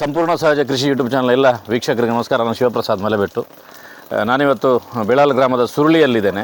ಸಂಪೂರ್ಣ ಸಹಜ ಕೃಷಿ ಯೂಟ್ಯೂಬ್ ಚಾನಲ್ ಎಲ್ಲ ವೀಕ್ಷಕರಿಗೆ ನಮಸ್ಕಾರ. ನಾನು ಶಿವಪ್ರಸಾದ್ ಮಲೆಬೆಟ್ಟು. ನಾನಿವತ್ತು ಬೆಳಾಲ್ ಗ್ರಾಮದ ಸುರುಳಿಯಲ್ಲಿದ್ದೇನೆ.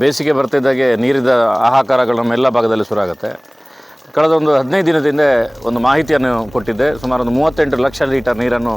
ಬೇಸಿಗೆ ಬರ್ತಿದ್ದಾಗೆ ನೀರಿದ ಆಹಾಕಾರಗಳು ನಮ್ಮ ಎಲ್ಲ ಭಾಗದಲ್ಲಿ ಶುರುವಾಗುತ್ತೆ. ಕಳೆದ ಒಂದು ಹದಿನೈದು ದಿನದಿಂದ ಒಂದು ಮಾಹಿತಿಯನ್ನು ಕೊಟ್ಟಿದ್ದೆ. ಸುಮಾರು ಒಂದು ಮೂವತ್ತೆಂಟು ಲಕ್ಷ ಲೀಟರ್ ನೀರನ್ನು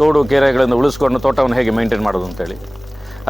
ತೋಡು ಕೆರೆಗಳಿಂದ ಉಳಿಸ್ಕೊಂಡು ತೋಟವನ್ನು ಹೇಗೆ ಮೇಂಟೈನ್ ಮಾಡೋದು ಅಂತೇಳಿ.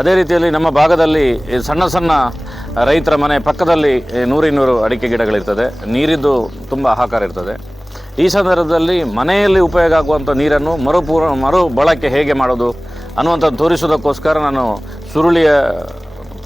ಅದೇ ರೀತಿಯಲ್ಲಿ ನಮ್ಮ ಭಾಗದಲ್ಲಿ ಸಣ್ಣ ಸಣ್ಣ ರೈತರ ಮನೆ ಪಕ್ಕದಲ್ಲಿ ನೂರಿನ್ನೂರು ಅಡಿಕೆ ಗಿಡಗಳಿರ್ತದೆ. ನೀರಿದ್ದು ತುಂಬ ಆಹಾಕಾರ ಇರ್ತದೆ. ಈ ಸಂದರ್ಭದಲ್ಲಿ ಮನೆಯಲ್ಲಿ ಉಪಯೋಗ ಆಗುವಂಥ ನೀರನ್ನು ಮರುಪೂರ ಮರು ಬಳಕೆ ಹೇಗೆ ಮಾಡೋದು ಅನ್ನುವಂಥದ್ದು ತೋರಿಸೋದಕ್ಕೋಸ್ಕರ ನಾನು ಸುರುಳಿಯ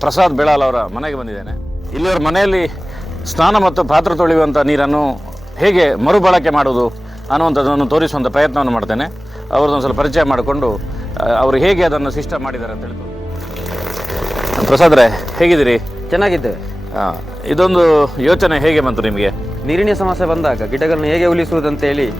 ಪ್ರಸಾದ್ ಬೆಳಾಲ್ ಅವರ ಮನೆಗೆ ಬಂದಿದ್ದೇನೆ. ಇಲ್ಲಿಯವರ ಮನೆಯಲ್ಲಿ ಸ್ನಾನ ಮತ್ತು ಪಾತ್ರೆ ತೊಳೆಯುವಂಥ ನೀರನ್ನು ಹೇಗೆ ಮರುಬಳಕೆ ಮಾಡೋದು ಅನ್ನುವಂಥದ್ದನ್ನು ತೋರಿಸುವಂಥ ಪ್ರಯತ್ನವನ್ನು ಮಾಡ್ತೇನೆ. ಅವ್ರದ್ದೊಂದು ಸ್ವಲ್ಪ ಪರಿಚಯ ಮಾಡಿಕೊಂಡು ಅವರು ಹೇಗೆ ಅದನ್ನು ಸಿಸ್ಟಮ್ ಮಾಡಿದ್ದಾರೆ ಅಂತ ಹೇಳಿ ಪ್ರಸಾದ್ರೆ ಹೇಗಿದ್ದೀರಿ? ಚೆನ್ನಾಗಿದ್ದೇವೆ. ಇದೊಂದು ಯೋಚನೆ ಹೇಗೆ ಬಂತು ನಿಮಗೆ? ನೀರಿನ ಸಮಸ್ಯೆ ಬಂದಾಗ ಗಿಡಗಳನ್ನು ಹೇಗೆ ಉಳಿಸುವುದಂತೇಳಿ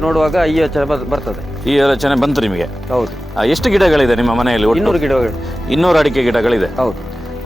ನೋಡುವಾಗ ಈ ಯೋಚನೆ ಬರ್- ಬರ್ತದೆ. ಈ ಯೋಚನೆ ಬಂತು ನಿಮಗೆ? ಹೌದು. ಆ, ಎಷ್ಟು ಗಿಡಗಳಿದೆ ನಿಮ್ಮ ಮನೆಯಲ್ಲಿ ಒಟ್ಟು? ಇನ್ನೂರು ಗಿಡಗಳು. ಇನ್ನೂರು ಅಡಿಕೆ ಗಿಡಗಳಿದೆ? ಹೌದು.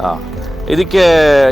ಆ, ಇದಕ್ಕೆ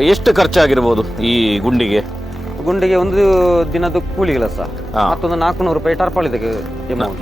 ಎಷ್ಟು ಖರ್ಚಾಗಿರ್ಬೋದು ಈ ಗುಂಡಿಗೆ? ಗುಂಡಿಗೆ ಒಂದು ದಿನದ ಕೂಲಿ ಕೆಲಸ ಹಾ. ಮತ್ತೊಂದು ನಾಲ್ಕುನೂರು ರೂಪಾಯಿ ಟರ್ಪಲ್ ಇದೆ.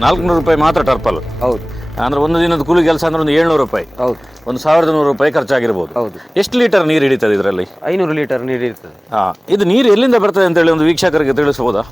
ನಾಲ್ಕುನೂರು ರೂಪಾಯಿ ಮಾತ್ರ ಟರ್ಪಲ್ ಹೌದು. ಅಂದ್ರೆ ಒಂದು ದಿನದ ಕೂಲಿ ಕೆಲಸ ಅಂದ್ರೆ ಒಂದು ಏಳ್ನೂರು ರೂಪಾಯಿ. ಹೌದು. ಒಂದು ಸಾವಿರದ ನೂರು ರೂಪಾಯಿ ಖರ್ಚಾಗಿರ್ಬೋದು. ಹೌದು. ಎಷ್ಟು ಲೀಟರ್ ನೀರು ಹಿಡಿತದೆ ಇದರಲ್ಲಿ? ಐನೂರು ಲೀಟರ್ ನೀರು ಇರ್ತದೆ ಹಾ. ಇದು ನೀರು ಎಲ್ಲಿಂದ ಬರ್ತದೆ ಅಂತೇಳಿ ಒಂದು ವೀಕ್ಷಕರಿಗೆ ತಿಳಿಸ್ಬೋದಾ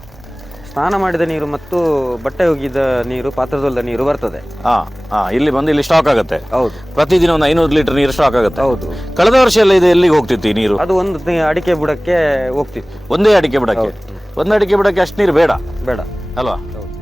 ಸ್ನಾನ ಮಾಡಿದ ನೀರು ಮತ್ತು ಬಟ್ಟೆ ಒಗಿದ ನೀರು ಪಾತ್ರೆ ತೊಳೆದ ನೀರು ಬರ್ತದೆ. ಹಾಂ ಹಾಂ ಇಲ್ಲಿ ಬಂದು ಇಲ್ಲಿ ಸ್ಟಾಕ್ ಆಗುತ್ತೆ. ಹೌದು. ಪ್ರತಿದಿನ ಒಂದು ಐನೂರು ಲೀಟರ್ ನೀರು ಸ್ಟಾಕ್ ಆಗುತ್ತೆ. ಹೌದು. ಕಳೆದ ವರ್ಷ ಎಲ್ಲ ಇದು ಎಲ್ಲಿಗೆ ಹೋಗ್ತಿತ್ತು ಈ ನೀರು? ಅದು ಒಂದು ತಿ- ಅಡಿಕೆ ಬುಡಕ್ಕೆ ಹೋಗ್ತಿತ್ತು. ಒಂದೇ ಅಡಿಕೆ ಬುಡಕ್ಕೆ? ಒಂದು ಅಡಿಕೆ ಬಿಡಕ್ಕೆ ಅಷ್ಟು ನೀರು ಬೇಡ? ಬೇಡ. ಅಲ್ವಾ? ಹೌದು.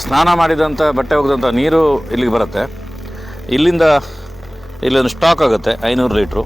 ಸ್ನಾನ ಮಾಡಿದಂಥ ಬಟ್ಟೆ ಒಗೆದಂಥ ನೀರು ಇಲ್ಲಿಗೆ ಬರುತ್ತೆ. ಇಲ್ಲಿಂದ ಇಲ್ಲೊಂದು ಸ್ಟಾಕ್ ಆಗುತ್ತೆ ಐನೂರು ಲೀಟ್ರು.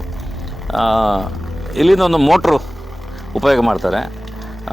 ಆ, ಇಲ್ಲಿಂದ ಒಂದು ಮೋಟ್ರು ಉಪಯೋಗ ಮಾಡ್ತಾರೆ.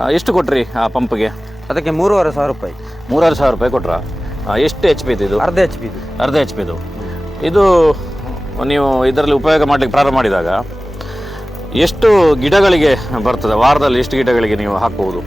ಆ, ಎಷ್ಟು ಕೊಟ್ರಿ ಆ ಪಂಪ್ಗೆ ಅದಕ್ಕೆ ಮೂರುವರೆ ಸಾವಿರ ರೂಪಾಯಿ. ಮೂರುವರೆ ಸಾವಿರ ರೂಪಾಯಿ ಕೊಟ್ರ? ಎಷ್ಟು ಎಚ್ ಪಿ ಇದು? ಅರ್ಧ ಎಚ್ ಪಿ ಇದು ಅರ್ಧ ಎಚ್ ಪಿದು ಇದು ನೀವು ಇದರಲ್ಲಿ ಉಪಯೋಗ ಮಾಡಲಿಕ್ಕೆ ಪ್ರಾರಂಭ ಮಾಡಿದಾಗ ಎಷ್ಟು ಗಿಡಗಳಿಗೆ ಬರ್ತದೆ? ವಾರದಲ್ಲಿ ಎಷ್ಟು ಗಿಡಗಳಿಗೆ ನೀವು ಹಾಕಬಹುದು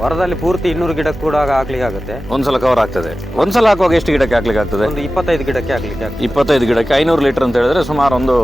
ವಾರದಲ್ಲಿ ಪೂರ್ತಿ ಇನ್ನೂರು ಗಿಡಕ್ಕೆ ಕೂಡ ಹಾಕ್ಲಿಕ್ಕೆ ಆಗುತ್ತೆ. ಒಂದ್ಸಲ ಕವರ್ ಆಗ್ತದೆ. ಒಂದ್ಸಲ ಹಾಕುವಾಗ ಎಷ್ಟು ಗಿಡಕ್ಕೆ ಹಾಕ್ಲಿಕ್ಕೆ ಆಗ್ತದೆ? ಒಂದು ಇಪ್ಪತ್ತೈದು ಗಿಡಕ್ಕೆ ಹಾಕ್ಲಿಕ್ಕೆ ಇಪ್ಪತ್ತೈದು ಗಿಡಕ್ಕೆ ಐನೂರು ಲೀಟರ್ ಅಂತ ಹೇಳಿದ್ರೆ ಸುಮಾರು ಒಂದು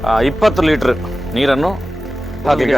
ಆ, ಇಪ್ಪತ್ತು ಲೀಟರ್ ನೀರನ್ನು ಹಾಕಲಿಕ್ಕೆ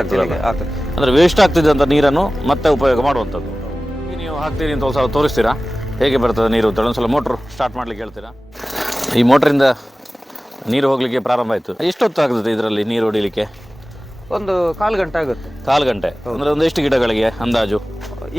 ಆಗ್ತದೆ. ಅಂದರೆ ವೇಸ್ಟ್ ಆಗ್ತಿದ್ದಂಥ ನೀರನ್ನು ಮತ್ತೆ ಉಪಯೋಗ ಮಾಡುವಂಥದ್ದು. ನೀವು ಹಾಕ್ತೀರಿ ಅಂತ ಒಂದು ಸಲ ತೋರಿಸ್ತೀರಾ? ಹೇಗೆ ಬರ್ತದೆ ನೀರು? ಅಂತ ಒಂದ್ಸಲ ಮೋಟ್ರ್ ಸ್ಟಾರ್ಟ್ ಮಾಡ್ಲಿಕ್ಕೆ ಹೇಳ್ತೀರಾ? ಈ ಮೋಟ್ರಿಂದ ನೀರು ಹೋಗಲಿಕ್ಕೆ ಪ್ರಾರಂಭ ಆಯಿತು. ಎಷ್ಟೊತ್ತು ಆಗ್ತದೆ ಇದರಲ್ಲಿ ನೀರು ಹೊಡಿಲಿಕ್ಕೆ? ಒಂದು ಕಾಲು ಗಂಟೆ ಆಗುತ್ತೆ. ಕಾಲು ಗಂಟೆ. ಅಂದರೆ ಒಂದು ಎಷ್ಟು ಗಿಡಗಳಿಗೆ ಅಂದಾಜು?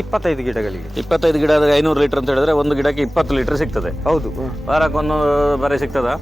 ಇಪ್ಪತ್ತೈದು ಗಿಡಗಳಿಗೆ. ಇಪ್ಪತ್ತೈದು ಗಿಡ ಐನೂರು ಲೀಟರ್ ಅಂತ ಹೇಳಿದ್ರೆ ಒಂದು ಗಿಡಕ್ಕೆ ಇಪ್ಪತ್ತು ಲೀಟರ್ ಸಿಗ್ತದೆ. ಹೌದು. ವಾರಕ್ಕೆ ಒಂದು ಬರೀ ಸಿಗ್ತದಾ?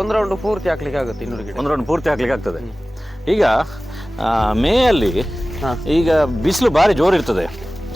ಒಂದು ರೌಂಡ್ ಪೂರ್ತಿ ಹಾಕ್ಲಿಕ್ಕೆ ಆಗುತ್ತೆ ಇನ್ನೂರು ಗಿಡ. ಒಂದು ರೌಂಡ್ ಪೂರ್ತಿ ಹಾಕ್ಲಿಕ್ಕೆ ಆಗ್ತದೆ. ಈಗ ಮೇಯಲ್ಲಿ ಅಲ್ಲಿ ಈಗ ಬಿಸಿಲು ಭಾರಿ ಜೋರು ಇರ್ತದೆ.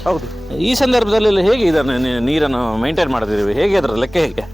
ಹೌದು. ಈ ಸಂದರ್ಭದಲ್ಲಿ ಹೇಗೆ ಇದನ್ನು ನೀರನ್ನು ಮೇಂಟೈನ್ ಮಾಡ್ತಿದ್ದೀವಿ ಹೇಗೆ ಅದರ ಲೆಕ್ಕ ಹೇಗೆ?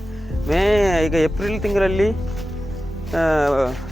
ಮೇ ಈಗ ಏಪ್ರಿಲ್ ತಿಂಗಳಲ್ಲಿ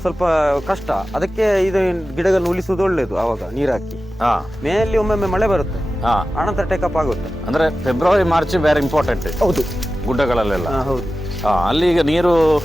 ಸ್ವಲ್ಪ ಕಷ್ಟ. ಅದಕ್ಕೆ ಇದು ಗಿಡಗಳನ್ನು ಉಳಿಸುವುದು ಒಳ್ಳೆಯದು ಆವಾಗ ನೀರು ಹಾಕಿ ಮೇ ಮೇಯಲ್ಲಿ ಒಮ್ಮೊಮ್ಮೆ ಮಳೆ ಬರುತ್ತೆ. ಹಾಂ. ಆನಂತರ ಟೇಕಪ್ ಆಗುತ್ತೆ. ಅಂದರೆ ಫೆಬ್ರವರಿ ಮಾರ್ಚ್ ಬೇರೆ ಇಂಪಾರ್ಟೆಂಟ್ ಹೌದು. ಗುಡ್ಡಗಳಲ್ಲೆಲ್ಲ. ಹೌದು. ಹಾಂ ಅಲ್ಲಿ ಈಗ ನೀರು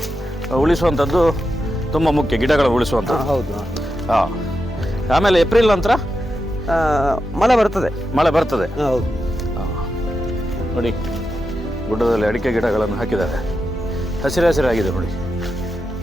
ಉಳಿಸುವಂಥದ್ದು ತುಂಬ ಮುಖ್ಯ ಗಿಡಗಳು ಉಳಿಸುವಂಥದ್ದು. ಹೌದು. ಹಾಂ. ಆಮೇಲೆ ಏಪ್ರಿಲ್ ನಂತರ ಮಳೆ ಬರ್ತದೆ. ಮಳೆ ಬರ್ತದೆ. ಹೌದು. ನೋಡಿ ಗುಡ್ಡದಲ್ಲಿ ಅಡಿಕೆ ಗಿಡಗಳನ್ನು ಹಾಕಿದ್ದಾರೆ. ಹಸಿರು ಹಸಿರಾಗಿದೆ ನೋಡಿ.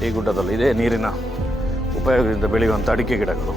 ಈ ಗುಡ್ಡದಲ್ಲಿ ಇದೇ ನೀರಿನ ಉಪಯೋಗದಿಂದ ಬೆಳೆಯುವಂಥ ಅಡಿಕೆ ಗಿಡಗಳು.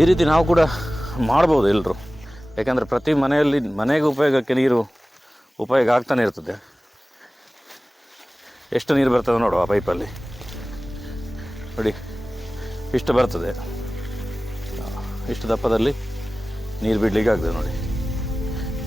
ಈ ರೀತಿ ನಾವು ಕೂಡ ಮಾಡ್ಬೋದು ಎಲ್ಲರೂ ಯಾಕಂದರೆ ಪ್ರತಿ ಮನೆಯಲ್ಲಿ ಮನೆಗೆ ಉಪಯೋಗಕ್ಕೆ ನೀರು ಉಪಯೋಗ ಆಗ್ತಾನೆ ಇರ್ತದೆ. ಎಷ್ಟು ನೀರು ಬರ್ತದೆ ನೋಡುವ ಆ ಪೈಪಲ್ಲಿ? ನೋಡಿ ಇಷ್ಟು ಬರ್ತದೆ. ಇಷ್ಟು ದಪ್ಪದಲ್ಲಿ ನೀರು ಬಿಡ್ಲಿಕ್ಕೆ ಆಗ್ತದೆ ನೋಡಿ.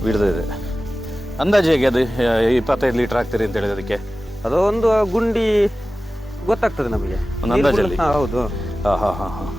ಬಿಡ್ದಿದೆ ಅಂದಾಜು ಹೇಗೆ ಅದು ಇಪ್ಪತ್ತೈದು ಲೀಟ್ರ್ ಆಗ್ತೀರಿ ಅಂತ ಹೇಳಿದ ಅದಕ್ಕೆ? ಅದು ಒಂದು ಗುಂಡಿ ಗೊತ್ತಾಗ್ತದೆ ನಮಗೆ. ಒಂದು ಅಂದಾಜಲ್ಲಿ? ಹಾ, ಹೌದು. ಹಾಂ ಹಾಂ ಹಾಂ ಹಾಂ.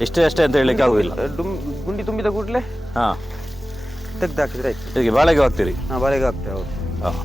ಇಷ್ಟೇ ಅಷ್ಟೇ ಅಂತ ಹೇಳಲಿಕ್ಕೆ ಆಗೋದಿಲ್ಲ. ಗುಂಡಿ ತುಂಬಿದ ಕೂಡಲೇ ಹಾಂ. ತೆಗ್ದು ಹಾಕಿದ್ರೆ ಆಯ್ತು ಬಾಳೆಗೆ ಹಾಕ್ತೀರಿ? ಹಾಂ ಬಾಳೆಗೆ ಹಾಕ್ತೇವೆ ಹೌದು. ಹಾಂ.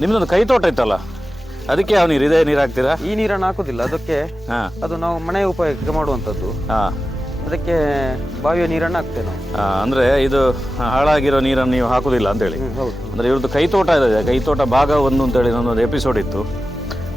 ನಿಮ್ಮದೊಂದು ಕೈ ತೋಟ ಇತ್ತಲ್ಲ? ಅದಕ್ಕೆ ಯಾವ ನೀರು ಇದೇ ನೀರು ಹಾಕ್ತೀರಾ? ಈ ನೀರನ್ನು ಹಾಕೋದಿಲ್ಲ. ಅದಕ್ಕೆ ಹಾಂ. ಅದು ನಾವು ಮನೆ ಉಪಯೋಗಕ್ಕೆ ಮಾಡುವಂಥದ್ದು. ಹಾಂ. ಅದಕ್ಕೆ ಬಾವಿಯ ನೀರನ್ನು ಹಾಕ್ತೇವೆ ನಾವು. ಅಂದರೆ ಇದು ಹಾಳಾಗಿರೋ ನೀರನ್ನು ನೀವು ಹಾಕೋದಿಲ್ಲ ಅಂತೇಳಿ. ಹ್ಮ್, ಹೌದು. ಅಂದರೆ ಇವ್ರದ್ದು ಕೈತೋಟ ಇದೆ ಕೈತೋಟ ಭಾಗ ಒಂದು ಅಂತೇಳಿ ನನ್ನೊಂದು ಎಪಿಸೋಡ್ ಇತ್ತು.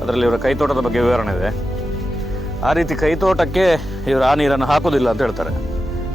ಅದರಲ್ಲಿ ಇವರ ಕೈತೋಟದ ಬಗ್ಗೆ ವಿವರಣೆ ಇದೆ. ಆ ರೀತಿ ಕೈತೋಟಕ್ಕೆ ಇವರು ಆ ನೀರನ್ನು ಹಾಕೋದಿಲ್ಲ ಅಂತ ಹೇಳ್ತಾರೆ.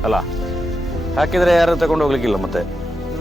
ಅಲ್ಲ ಹಾಕಿದರೆ ಯಾರು ತಗೊಂಡು ಹೋಗ್ಲಿಕ್ಕಿಲ್ಲ ಮತ್ತೆ?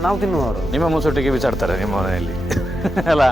ನಾವು ತಿನ್ನುವರು ನಿಮ್ಮ ಮುಸುಟಿಗೆ ಬಿಸಾಡ್ತಾರೆ ನಿಮ್ಮ ಮನೆಯಲ್ಲಿ. ಅಲ್ಲ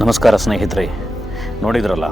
ನಮಸ್ಕಾರ ಸ್ನೇಹಿತರೆ. ನೋಡಿದ್ರಲ್ಲ,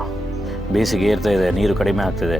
ಬೇಸಿಗೆ ಏರ್ತಾ ಇದೆ, ನೀರು ಕಡಿಮೆ ಆಗ್ತಿದೆ.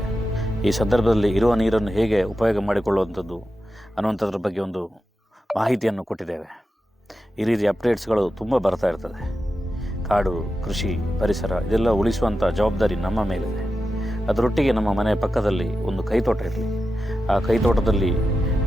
ಈ ಸಂದರ್ಭದಲ್ಲಿ ಇರುವ ನೀರನ್ನು ಹೇಗೆ ಉಪಯೋಗ ಮಾಡಿಕೊಳ್ಳುವಂಥದ್ದು ಅನ್ನುವಂಥದ್ರ ಬಗ್ಗೆ ಒಂದು ಮಾಹಿತಿಯನ್ನು ಕೊಟ್ಟಿದ್ದೇವೆ. ಈ ರೀತಿ ಅಪ್ಡೇಟ್ಸ್ಗಳು ತುಂಬ ಬರ್ತಾ ಇರ್ತದೆ. ಕಾಡು, ಕೃಷಿ, ಪರಿಸರ, ಇದೆಲ್ಲ ಉಳಿಸುವಂಥ ಜವಾಬ್ದಾರಿ ನಮ್ಮ ಮೇಲಿದೆ. ಅದರೊಟ್ಟಿಗೆ ನಮ್ಮ ಮನೆ ಪಕ್ಕದಲ್ಲಿ ಒಂದು ಕೈತೋಟ ಇರಲಿ. ಆ ಕೈತೋಟದಲ್ಲಿ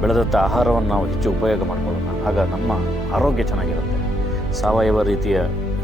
ಬೆಳೆದಂಥ ಆಹಾರವನ್ನು ನಾವು ಹೆಚ್ಚು ಉಪಯೋಗ ಮಾಡ್ಕೊಳ್ಳೋಣ. ಆಗ ನಮ್ಮ ಆರೋಗ್ಯ ಚೆನ್ನಾಗಿರುತ್ತೆ. ಸಾವಯವ ರೀತಿಯ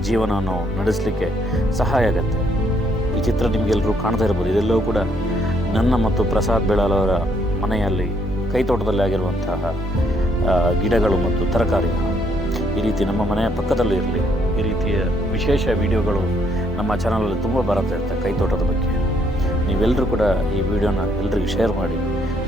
ಜೀವನವನ್ನು ನಡೆಸಲಿಕ್ಕೆ ಸಹಾಯ ಆಗುತ್ತೆ. ಈ ಚಿತ್ರ ನಿಮಗೆಲ್ಲರೂ ಕಾಣ್ತಾ ಇರ್ಬೋದು. ಇದೆಲ್ಲವೂ ಕೂಡ ನನ್ನ ಮತ್ತು ಪ್ರಸಾದ್ ಬೆಳಾಲ್ ಅವರ ಮನೆಯಲ್ಲಿ, ಕೈತೋಟದಲ್ಲಿ ಆಗಿರುವಂತಹ ಗಿಡಗಳು ಮತ್ತು ತರಕಾರಿಗಳು ಈ ರೀತಿ ನಮ್ಮ ಮನೆಯ ಪಕ್ಕದಲ್ಲೂ ಇರಲಿ. ಈ ರೀತಿಯ ವಿಶೇಷ ವಿಡಿಯೋಗಳು ನಮ್ಮ ಚಾನಲಲ್ಲಿ ತುಂಬ ಬರುತ್ತೆ ಅಂತ ಕೈತೋಟದ ಬಗ್ಗೆ. ನೀವೆಲ್ಲರೂ ಕೂಡ ಈ ವಿಡಿಯೋನ ಎಲ್ರಿಗೂ ಶೇರ್ ಮಾಡಿ.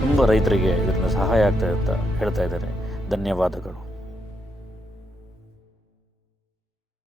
ತುಂಬ ರೈತರಿಗೆ ಇದರಿಂದ ಸಹಾಯ ಆಗ್ತದೆ ಅಂತ ಹೇಳ್ತಾ ಇದ್ದಾರೆ ಧನ್ಯವಾದಗಳು.